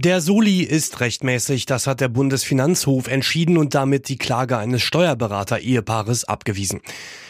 Der Soli ist rechtmäßig, das hat der Bundesfinanzhof entschieden und damit die Klage eines Steuerberater-Ehepaares abgewiesen.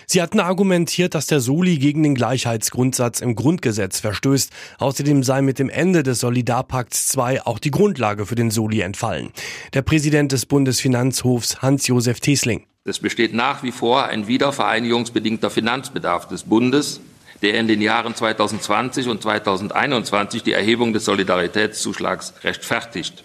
Sie hatten argumentiert, dass der Soli gegen den Gleichheitsgrundsatz im Grundgesetz verstößt. Außerdem sei mit dem Ende des Solidarpakts II auch die Grundlage für den Soli entfallen. Der Präsident des Bundesfinanzhofs Hans-Josef Tesling. Es besteht nach wie vor ein wiedervereinigungsbedingter Finanzbedarf des Bundes der in den Jahren 2020 und 2021 die Erhebung des Solidaritätszuschlags rechtfertigt.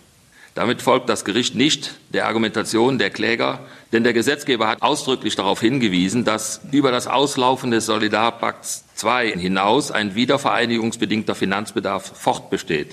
Damit folgt das Gericht nicht der Argumentation der Kläger, denn der Gesetzgeber hat ausdrücklich darauf hingewiesen, dass über das Auslaufen des Solidarpakts II hinaus ein wiedervereinigungsbedingter Finanzbedarf fortbesteht.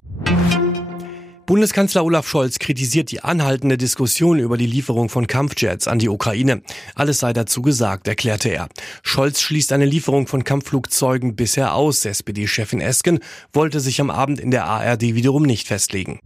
Bundeskanzler Olaf Scholz kritisiert die anhaltende Diskussion über die Lieferung von Kampfjets an die Ukraine. Alles sei dazu gesagt, erklärte er. Scholz schließt eine Lieferung von Kampfflugzeugen bisher aus. SPD-Chefin Esken wollte sich am Abend in der ARD wiederum nicht festlegen.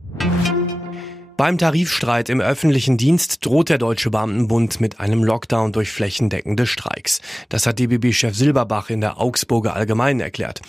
Beim Tarifstreit im öffentlichen Dienst droht der Deutsche Beamtenbund mit einem Lockdown durch flächendeckende Streiks. Das hat DBB-Chef Silberbach in der Augsburger Allgemeinen erklärt.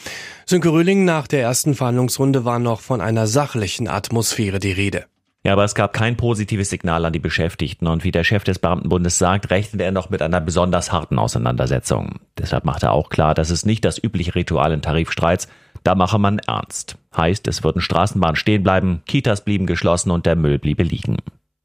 Sönke Röhling nach der ersten Verhandlungsrunde war noch von einer sachlichen Atmosphäre die Rede. Ja, aber es gab kein positives Signal an die Beschäftigten und wie der Chef des Beamtenbundes sagt, rechnet er noch mit einer besonders harten Auseinandersetzung. Deshalb macht er auch klar, dass es nicht das übliche Ritual in Tarifstreits, da mache man ernst. Heißt, es würden Straßenbahnen stehen bleiben, Kitas blieben geschlossen und der Müll bliebe liegen.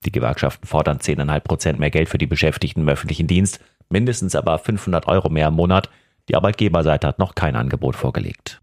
Die Gewerkschaften fordern 10,5 Prozent mehr Geld für die Beschäftigten im öffentlichen Dienst, mindestens aber 500 Euro mehr im Monat. Die Arbeitgeberseite hat noch kein Angebot vorgelegt.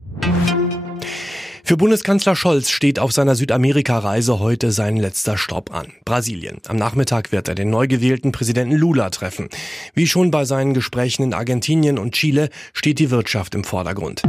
Für Bundeskanzler Scholz steht auf seiner Südamerika-Reise heute sein letzter Stopp an. Brasilien. Am Nachmittag wird er den neu gewählten Präsidenten Lula treffen. Wie schon bei seinen Gesprächen in Argentinien und Chile steht die Wirtschaft im Vordergrund.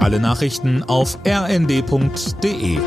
Alle Nachrichten auf rnd.de